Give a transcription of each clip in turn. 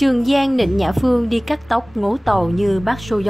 Trường Giang nịnh Nhã Phương đi cắt tóc ngố tàu như bác Sô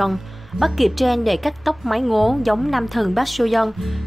Bắt kịp trend để cắt tóc mái ngố giống nam thần bác Sô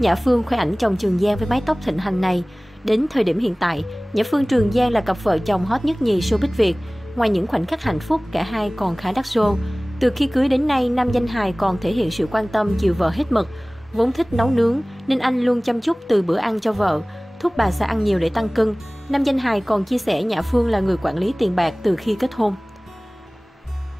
Nhã Phương khoe ảnh chồng Trường Giang với mái tóc thịnh hành này. Đến thời điểm hiện tại, Nhã Phương Trường Giang là cặp vợ chồng hot nhất nhì showbiz Việt. Ngoài những khoảnh khắc hạnh phúc, cả hai còn khá đắt xô. Từ khi cưới đến nay, nam danh hài còn thể hiện sự quan tâm chiều vợ hết mực. Vốn thích nấu nướng nên anh luôn chăm chút từ bữa ăn cho vợ, thúc bà xã ăn nhiều để tăng cân. Nam danh hài còn chia sẻ Nhã Phương là người quản lý tiền bạc từ khi kết hôn.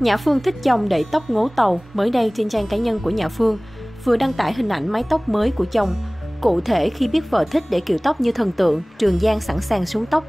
Nhã Phương thích chồng đẩy tóc ngố tàu, mới đây trên trang cá nhân của Nhã Phương vừa đăng tải hình ảnh mái tóc mới của chồng. Cụ thể khi biết vợ thích để kiểu tóc như thần tượng, Trường Giang sẵn sàng xuống tóc,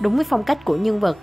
đúng với phong cách của nhân vật.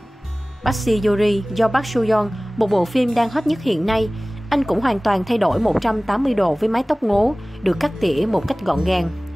Bác Yuri do Park Soo Yeon, một bộ phim đang hot nhất hiện nay, anh cũng hoàn toàn thay đổi 180 độ với mái tóc ngố, được cắt tỉa một cách gọn gàng.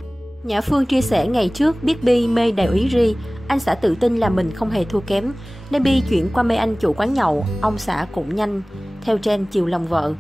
Nhã Phương chia sẻ ngày trước biết Bi mê đại úy Ri, anh xã tự tin là mình không hề thua kém. Nên Bi chuyển qua mê anh chủ quán nhậu, ông xã cũng nhanh, theo trend chiều lòng vợ.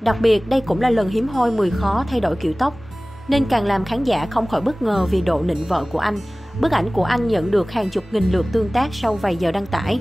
Đặc biệt đây cũng là lần hiếm hoi 10 khó thay đổi kiểu tóc, nên càng làm khán giả không khỏi bất ngờ vì độ nịnh vợ của anh. Bức ảnh của anh nhận được hàng chục nghìn lượt tương tác sau vài giờ đăng tải.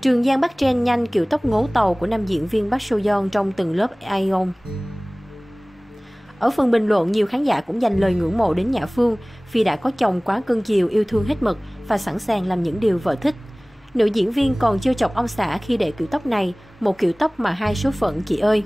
Trường Giang bắt trend nhanh kiểu tóc ngố tàu của nam diễn viên Park Seo Yeon trong từng lớp Aeon. Ở phần bình luận, nhiều khán giả cũng dành lời ngưỡng mộ đến Nhã Phương vì đã có chồng quá cưng chiều, yêu thương hết mực và sẵn sàng làm những điều vợ thích. Nữ diễn viên còn chưa chọc ông xã khi để kiểu tóc này, một kiểu tóc mà hai số phận chị ơi.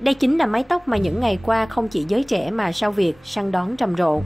Đây chính là mái tóc mà những ngày qua không chỉ giới trẻ mà sao Việt săn đón trầm rộ.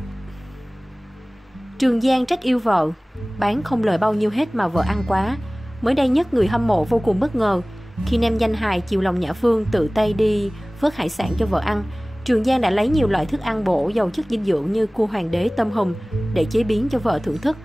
Trường Giang trách yêu vợ, bán không lời bao nhiêu hết mà vợ ăn quá. Mới đây nhất người hâm mộ vô cùng bất ngờ khi nem danh hài chiều lòng Nhã Phương tự tay đi vớt hải sản cho vợ ăn Trường Giang đã lấy nhiều loại thức ăn bổ giàu chất dinh dưỡng như cua hoàng đế tôm hùm để chế biến cho vợ thưởng thức.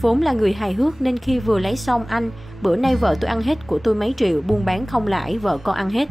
Vốn là người hài hước nên khi vừa lấy xong anh, bữa nay vợ tôi ăn hết của tôi mấy triệu, buôn bán không lãi, vợ con ăn hết.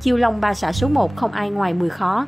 Chiều lòng bà xã số 1 không ai ngoài 10 khó.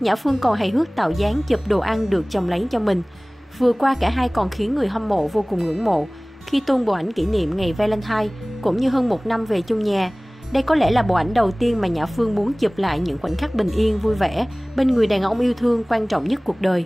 Nhã Phương còn hài hước tạo dáng chụp đồ ăn được chồng lấy cho mình. Vừa qua cả hai còn khiến người hâm mộ vô cùng ngưỡng mộ khi tung bộ ảnh kỷ niệm ngày Valentine cũng như hơn một năm về chung nhà đây có lẽ là bộ ảnh đầu tiên mà Nhã Phương muốn chụp lại những khoảnh khắc bình yên, vui vẻ bên người đàn ông yêu thương quan trọng nhất cuộc đời.